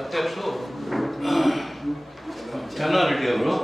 ಅಧ್ಯಕ್ಷರು ಚನ್ನಾರ್ ಅವರು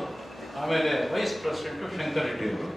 ಆಮೇಲೆ ವೈಸ್ ಪ್ರೆಸಿಡೆಂಟು ಶಂಕರ್ ರೆಡ್ಡಿ ಅವರು.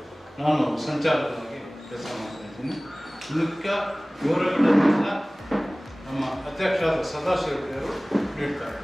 ನಾನು ಸಂಚಾಲಕನಾಗಿ ಕೆಲಸ ಮಾಡ್ತಾ ಇದ್ದೀನಿ. ಮುಖ್ಯ ವಿವರಗಳನ್ನೆಲ್ಲ ನಮ್ಮ ಅಧ್ಯಕ್ಷರಾದ ಸದಾಶಿವ ರೆಡ್ಡಿ ಅವರು ನೀಡ್ತಾರೆ.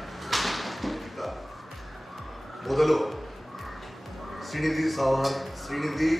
ಮೊದಲು ಶ್ರೀನಿಧಿ ಸಹಕಾರ ಶ್ರೀನಿಧಿ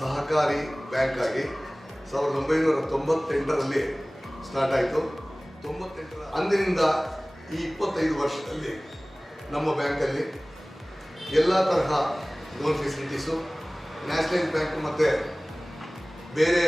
ಸಹಕಾರಿ ಬ್ಯಾಂಕ್ ಆಗಿ ಸಾವಿರದ ಒಂಬೈನೂರ ತೊಂಬತ್ತೆಂಟರಲ್ಲಿ ಸ್ಟಾರ್ಟ್ ಆಯಿತು. ತೊಂಬತ್ತೆಂಟರ ಅಂದಿನಿಂದ ಈ ಇಪ್ಪತ್ತೈದು ವರ್ಷದಲ್ಲಿ ನಮ್ಮ ಬ್ಯಾಂಕಲ್ಲಿ ಎಲ್ಲ ತರಹ ಲೋನ್ ಫೆಸಿಲಿಟೀಸು ನ್ಯಾಷನಲೈಸ್ ಬ್ಯಾಂಕ್ ಮತ್ತು ಬೇರೆ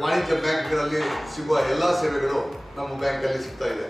ವಾಣಿಜ್ಯ ಬ್ಯಾಂಕ್ಗಳಲ್ಲಿ ಸಿಗುವ ಎಲ್ಲ ಸೇವೆಗಳು ನಮ್ಮ ಬ್ಯಾಂಕಲ್ಲಿ ಸಿಗ್ತಾ ಇದೆ.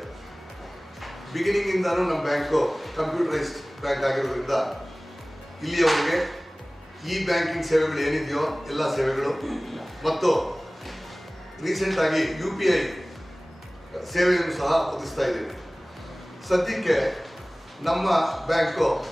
ಬಿಗಿನಿಂಗಿಂದನೂ ನಮ್ಮ ಬ್ಯಾಂಕು ಕಂಪ್ಯೂಟರೈಸ್ಡ್ ಬ್ಯಾಂಕ್ ಆಗಿರೋದ್ರಿಂದ ಇಲ್ಲಿಯವರೆಗೆ ಈ ಬ್ಯಾಂಕಿಂಗ್ ಸೇವೆಗಳು ಏನಿದೆಯೋ ಎಲ್ಲ ಸೇವೆಗಳು ಮತ್ತು ರೀಸೆಂಟಾಗಿ ಯು ಪಿ ಐ ಸೇವೆಯನ್ನು ಸಹ ಒದಗಿಸ್ತಾ ಇದ್ದೀವಿ. ಸದ್ಯಕ್ಕೆ ನಮ್ಮ ಬ್ಯಾಂಕು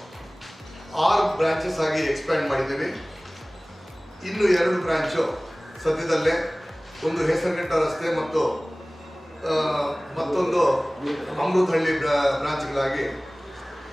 ಆರು ಬ್ರಾಂಚಸ್ ಆಗಿ ಎಕ್ಸ್ಪ್ಯಾಂಡ್ ಮಾಡಿದ್ದೀವಿ. ಇನ್ನು ಎರಡು ಬ್ರಾಂಚು ಸದ್ಯದಲ್ಲೇ. ಒಂದು ಹೆಸರುಗಟ್ಟ ರಸ್ತೆ ಮತ್ತು ಮತ್ತೊಂದು ಅಮೃತಹಳ್ಳಿ ಬ್ರಾ- ಬ್ರಾಂಚ್ಗಳಾಗಿ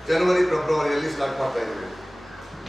ಜನವರಿ, ಫೆಬ್ರವರಿಯಲ್ಲಿ ಸ್ಟಾರ್ಟ್ ಮಾಡ್ತಾ ಇದ್ದೀವಿ.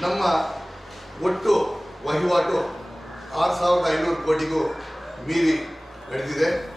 ನಮ್ಮ ಒಟ್ಟು ವಹಿವಾಟು ಆರು ಸಾವಿರದ ಐನೂರು ಕೋಟಿಗೂ ಮೀರಿ ನಡೆದಿದೆ.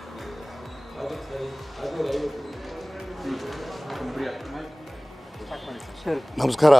ನಮಸ್ಕಾರ.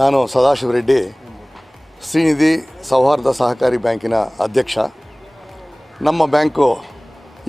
ನಾನು ಸದಾಶಿವ ರೆಡ್ಡಿ, ಶ್ರೀನಿಧಿ ಸೌಹಾರ್ದ ಸಹಕಾರಿ ಬ್ಯಾಂಕಿನ ಅಧ್ಯಕ್ಷ. ನಮ್ಮ ಬ್ಯಾಂಕು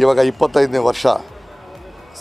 ಇವಾಗ ಇಪ್ಪತ್ತೈದನೇ ವರ್ಷ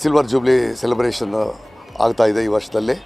ಸಿಲ್ವರ್ ಜೂಬ್ಲಿ ಸೆಲೆಬ್ರೇಷನ್ ಆಗ್ತಾ ಇದೆ ಈ ವರ್ಷದಲ್ಲಿ.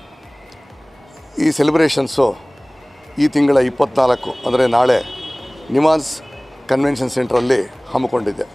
ಈ ಸೆಲೆಬ್ರೇಷನ್ಸು ಈ ತಿಂಗಳ ಇಪ್ಪತ್ನಾಲ್ಕು, ಅಂದರೆ ನಾಳೆ ನಿಮಾನ್ಸ್ ಕನ್ವೆನ್ಷನ್ ಸೆಂಟ್ರಲ್ಲಿ ಹಮ್ಮಿಕೊಂಡಿದೆ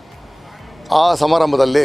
ಆ ಸಮಾರಂಭದಲ್ಲಿ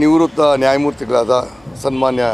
ನಿವೃತ್ತ ನ್ಯಾಯಮೂರ್ತಿಗಳಾದ ಸನ್ಮಾನ್ಯ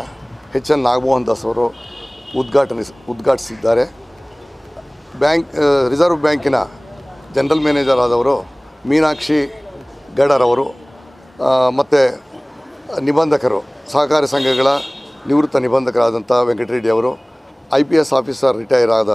ಎಚ್ ಎನ್ ನಾಗಮೋಹನ್ ದಾಸ್ ಅವರು ಉದ್ಘಾಟನೆ ಉದ್ಘಾಟಿಸಿದ್ದಾರೆ. ಬ್ಯಾಂಕ್ ರಿಸರ್ವ್ ಬ್ಯಾಂಕಿನ ಜನರಲ್ ಮ್ಯಾನೇಜರ್ ಆದವರು ಮೀನಾಕ್ಷಿ ಗಡರವರು ಮತ್ತು ನಿಬಂಧಕರು, ಸಹಕಾರಿ ಸಂಘಗಳ ನಿವೃತ್ತ ನಿಬಂಧಕರಾದಂಥ ವೆಂಕಟರೆಡ್ಡಿ ಅವರು, I P S officer retire ಆದ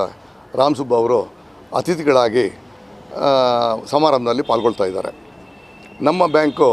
ರಾಮಸುಬ್ಬ ಅವರು ಅತಿಥಿಗಳಾಗಿ ಸಮಾರಂಭದಲ್ಲಿ ಪಾಲ್ಗೊಳ್ತಾ ಇದ್ದಾರೆ. ನಮ್ಮ ಬ್ಯಾಂಕು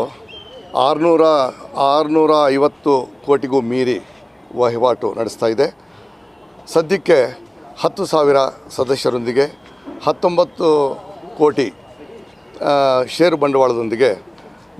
ಆರುನೂರ ಆರುನೂರ ಐವತ್ತು ಕೋಟಿಗೂ ಮೀರಿ ವಹಿವಾಟು ನಡೆಸ್ತಾ ಇದೆ. ಸದ್ಯಕ್ಕೆ ಹತ್ತು ಸಾವಿರ ಸದಸ್ಯರೊಂದಿಗೆ ಹತ್ತೊಂಬತ್ತು ಕೋಟಿ ಷೇರು ಬಂಡವಾಳದೊಂದಿಗೆ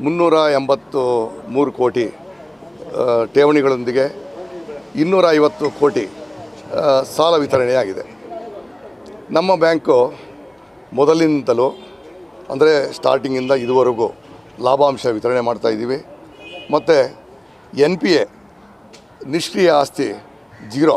ಮುನ್ನೂರ ಎಂಬತ್ತು ಮೂರು ಕೋಟಿ ಠೇವಣಿಗಳೊಂದಿಗೆ ಇನ್ನೂರ ಐವತ್ತು ಕೋಟಿ ಸಾಲ ವಿತರಣೆಯಾಗಿದೆ. ನಮ್ಮ ಬ್ಯಾಂಕು ಮೊದಲಿನಿಂದಲೂ, ಅಂದರೆ ಸ್ಟಾರ್ಟಿಂಗಿಂದ ಇದುವರೆಗೂ ಲಾಭಾಂಶ ವಿತರಣೆ ಮಾಡ್ತಾ ಇದ್ದೀವಿ. ಮತ್ತು ಎನ್ ಪಿ ಎ ನಿಷ್ಕ್ರಿಯ ಆಸ್ತಿ ಜೀರೋ.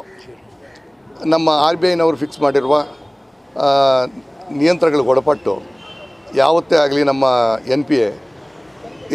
ನಮ್ಮ ಆರ್ ಬಿ ಐನವರು ಫಿಕ್ಸ್ ಮಾಡಿರುವ ನಿಯಂತ್ರಣಗಳಿಗೆ ಒಳಪಟ್ಟು ಯಾವತ್ತೇ ಆಗಲಿ ನಮ್ಮ ಎನ್ ಪಿ ಎ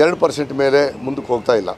ಎರಡು ಪರ್ಸೆಂಟ್ ಮೇಲೆ ಮುಂದಕ್ಕೆ ಹೋಗ್ತಾ ಇಲ್ಲ.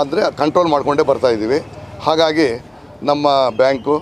ಆದರೆ ಕಂಟ್ರೋಲ್ ಮಾಡಿಕೊಂಡೇ ಬರ್ತಾ ಇದ್ದೀವಿ. ಹಾಗಾಗಿ ನಮ್ಮ ಬ್ಯಾಂಕು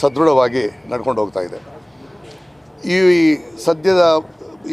ಸದೃಢವಾಗಿ ನಡ್ಕೊಂಡು ಹೋಗ್ತಾ ಇದೆ. ಈ ಸದ್ಯದ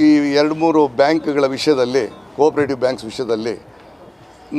ಈ ಎರಡು ಮೂರು ಬ್ಯಾಂಕ್ಗಳ ವಿಷಯದಲ್ಲಿ ಕೋಆಪ್ರೇಟಿವ್ ಬ್ಯಾಂಕ್ಸ್ ವಿಷಯದಲ್ಲಿ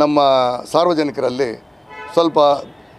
ನಮ್ಮ ಸಾರ್ವಜನಿಕರಲ್ಲಿ ಸ್ವಲ್ಪ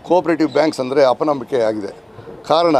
ಕೋಆಪರೇಟಿವ್ ಬ್ಯಾಂಕ್ಸ್ ಅಂದರೆ ಅಪನಂಬಿಕೆ ಆಗಿದೆ. ಕಾರಣ,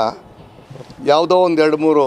ಯಾವುದೋ ಒಂದು ಎರಡು ಮೂರು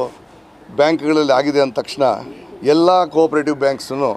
ಬ್ಯಾಂಕ್ಗಳಲ್ಲಿ ಆಗಿದೆ ಅಂದ ತಕ್ಷಣ ಎಲ್ಲ ಕೋಆಪ್ರೇಟಿವ್ ಬ್ಯಾಂಕ್ಸೂ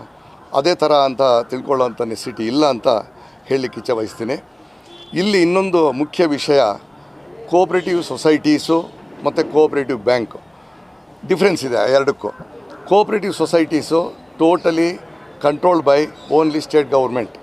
ಅದೇ ಥರ ಅಂತ ತಿಳ್ಕೊಳ್ಳೋಂಥ ನೆಸಿಟಿ ಇಲ್ಲ ಅಂತ ಹೇಳಲಿಕ್ಕೆ ಇಚ್ಛೆ ವಹಿಸ್ತೀನಿ. ಇಲ್ಲಿ ಇನ್ನೊಂದು ಮುಖ್ಯ ವಿಷಯ ಕೋಆಪರೇಟಿವ್ ಸೊಸೈಟೀಸು ಮತ್ತು ಕೋಆಪರೇಟಿವ್ ಬ್ಯಾಂಕು ಡಿಫ್ರೆನ್ಸ್ ಇದೆ ಎರಡಕ್ಕೂ. Cooperative societies totally controlled by only state government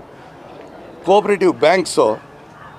cooperative banks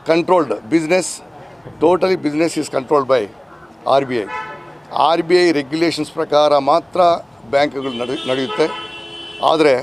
controlled business totally business is controlled by R B I R B I regulations ಪ್ರಕಾರ ಮಾತ್ರ ಬ್ಯಾಂಕ್ಗಳು ನಡೆ, ನಡೆಯುತ್ತೆ. ಆದರೆ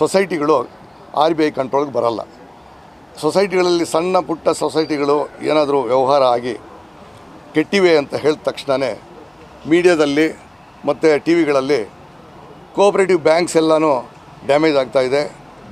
ಸೊಸೈಟಿಗಳು ಆರ್ ಬಿ ಐ ಕಂಟ್ರೋಲ್ಗೆ ಬರಲ್ಲ. ಸೊಸೈಟಿಗಳಲ್ಲಿ ಸಣ್ಣ ಪುಟ್ಟ ಸೊಸೈಟಿಗಳು ಏನಾದರೂ ವ್ಯವಹಾರ ಆಗಿ ಕೆಟ್ಟಿವೆ ಅಂತ ಹೇಳಿದ ತಕ್ಷಣವೇ ಮೀಡಿಯಾದಲ್ಲಿ ಮತ್ತು ಟಿ ವಿಗಳಲ್ಲಿ ಕೋಆಪ್ರೇಟಿವ್ ಬ್ಯಾಂಕ್ಸ್ ಎಲ್ಲನೂ ಡ್ಯಾಮೇಜ್ ಆಗ್ತಾ ಇದೆ.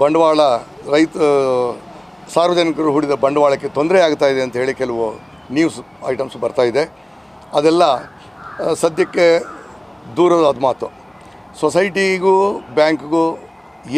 ಬಂಡವಾಳ ರೈತ ಸಾರ್ವಜನಿಕರು ಹೂಡಿದ ಬಂಡವಾಳಕ್ಕೆ ತೊಂದರೆ ಆಗ್ತಾ ಇದೆ ಅಂತ ಹೇಳಿ ಕೆಲವು ನ್ಯೂಸ್ ಐಟಮ್ಸ್ ಬರ್ತಾ ಇದೆ. ಅದೆಲ್ಲ ಸದ್ಯಕ್ಕೆ ದೂರದ ಮಾತು. ಸೊಸೈಟಿಗೂ ಬ್ಯಾಂಕ್ಗೂ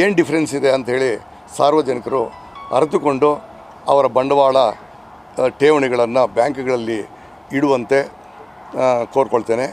ಏನು ಡಿಫ್ರೆನ್ಸ್ ಇದೆ ಅಂಥೇಳಿ ಸಾರ್ವಜನಿಕರು ಅರಿತುಕೊಂಡು ಅವರ ಬಂಡವಾಳ ಠೇವಣಿಗಳನ್ನು ಬ್ಯಾಂಕ್ಗಳಲ್ಲಿ ಇಡುವಂತೆ ಕೋರ್ಕೊಳ್ತೇನೆ.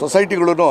ಸೊಸೈಟಿಗಳೂ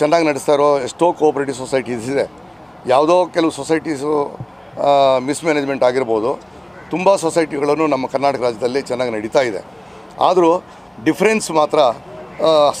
ಚೆನ್ನಾಗಿ ನಡೆಸ್ತಾ ಇರೋ ಎಷ್ಟೋ ಕೋಆಪ್ರೇಟಿವ್ ಸೊಸೈಟೀಸ್ ಇದೆ. ಯಾವುದೋ ಕೆಲವು ಸೊಸೈಟೀಸು ಮಿಸ್ಮ್ಯಾನೇಜ್ಮೆಂಟ್ ಆಗಿರ್ಬೋದು ತುಂಬ ಸೊಸೈಟಿಗಳನ್ನು ನಮ್ಮ ಕರ್ನಾಟಕ ರಾಜ್ಯದಲ್ಲಿ ಚೆನ್ನಾಗಿ ನಡೀತಾ ಇದೆ. ಆದರೂ ಡಿಫ್ರೆನ್ಸ್ ಮಾತ್ರ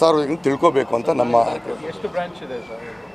ಸಾರ್ವಜನಿಕ ಸಾರ್ವಜನಿಕರು ತಿಳ್ಕೋಬೇಕು ಅಂತ ನಮ್ಮ ಎಷ್ಟು ಬ್ರಾಂಚ್ ಇದೆ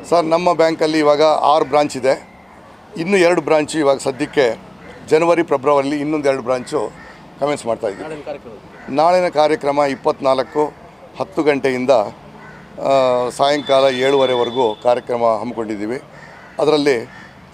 ಸರ್? ನಮ್ಮ ಬ್ಯಾಂಕಲ್ಲಿ ಇವಾಗ ಆರು ಬ್ರಾಂಚ್ ಇದೆ. ಇನ್ನೂ ಎರಡು ಬ್ರಾಂಚು ಇವಾಗ ಸದ್ಯಕ್ಕೆ ಜನವರಿ ಫೆಬ್ರವರಿಲಿ ಇನ್ನೊಂದು ಎರಡು ಬ್ರಾಂಚು ಕಮೆನ್ಸ್ ಮಾಡ್ತಾ ಇದ್ದೀವಿ. ನಾಳಿನ ಕಾರ್ಯಕ್ರಮ. ಇಪ್ಪತ್ನಾಲ್ಕು ಹತ್ತು ಗಂಟೆಯಿಂದ ಸಾಯಂಕಾಲ ಏಳುವರೆವರೆಗೂ ಕಾರ್ಯಕ್ರಮ ಹಮ್ಮಿಕೊಂಡಿದ್ದೀವಿ. ಅದರಲ್ಲಿ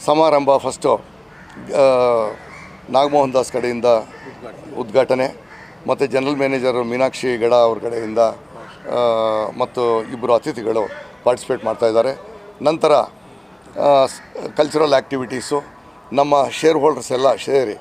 ಸಮಾರಂಭ ಫಸ್ಟು ನಾಗಮೋಹನ್ ದಾಸ್ ಕಡೆಯಿಂದ ಉದ್ಘಾಟನೆ, ಮತ್ತು ಜನರಲ್ ಮ್ಯಾನೇಜರ್ ಮೀನಾಕ್ಷಿ ಗಡ ಅವ್ರ ಕಡೆಯಿಂದ ಮತ್ತು ಇಬ್ಬರು ಅತಿಥಿಗಳು ಪಾರ್ಟಿಸಿಪೇಟ್ ಮಾಡ್ತಾ ಇದ್ದಾರೆ. ನಂತರ ಕಲ್ಚರಲ್ ಆ್ಯಕ್ಟಿವಿಟೀಸು ನಮ್ಮ ಶೇರ್ ಹೋಲ್ಡರ್ಸ್ ಎಲ್ಲ ಸೇರಿ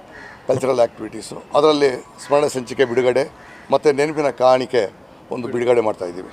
ಕಲ್ಚರಲ್ ಆ್ಯಕ್ಟಿವಿಟೀಸು ಅದರಲ್ಲಿ ಸ್ಮರಣ ಸಂಚಿಕೆ ಬಿಡುಗಡೆ, ಮತ್ತು ನೆನಪಿನ ಕಾಣಿಕೆ ಒಂದು ಬಿಡುಗಡೆ ಮಾಡ್ತಾ ಇದ್ದೀವಿ.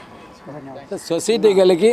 ಸೊಸೈಟಿಗಳಿಗೆ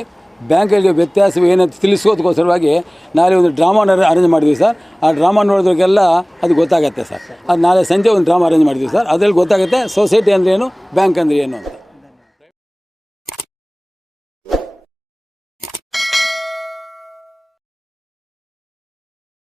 ಬ್ಯಾಂಕ್ಗಳಿಗೆ ವ್ಯತ್ಯಾಸ ಏನಂತ ತಿಳಿಸೋದಕ್ಕೋಸ್ಕರವಾಗಿ ನಾಳೆ ಒಂದು ಡ್ರಾಮಾನ ಅರೇಂಜ್ ಮಾಡಿದ್ವಿ ಸರ್. ಆ ಡ್ರಾಮಾ ನೋಡೋದಕ್ಕೆಲ್ಲ ಅದು ಗೊತ್ತಾಗತ್ತೆ ಸರ್. ಅದು ನಾಳೆ ಸಂಜೆ ಒಂದು ಡ್ರಾಮಾ ಅರೇಂಜ್ ಮಾಡಿದ್ವಿ ಸರ್. ಅದರಲ್ಲಿ ಗೊತ್ತಾಗುತ್ತೆ ಸೊಸೈಟಿ ಅಂದರೆ ಏನು, ಬ್ಯಾಂಕ್ ಅಂದರೆ ಏನು ಅಂತ.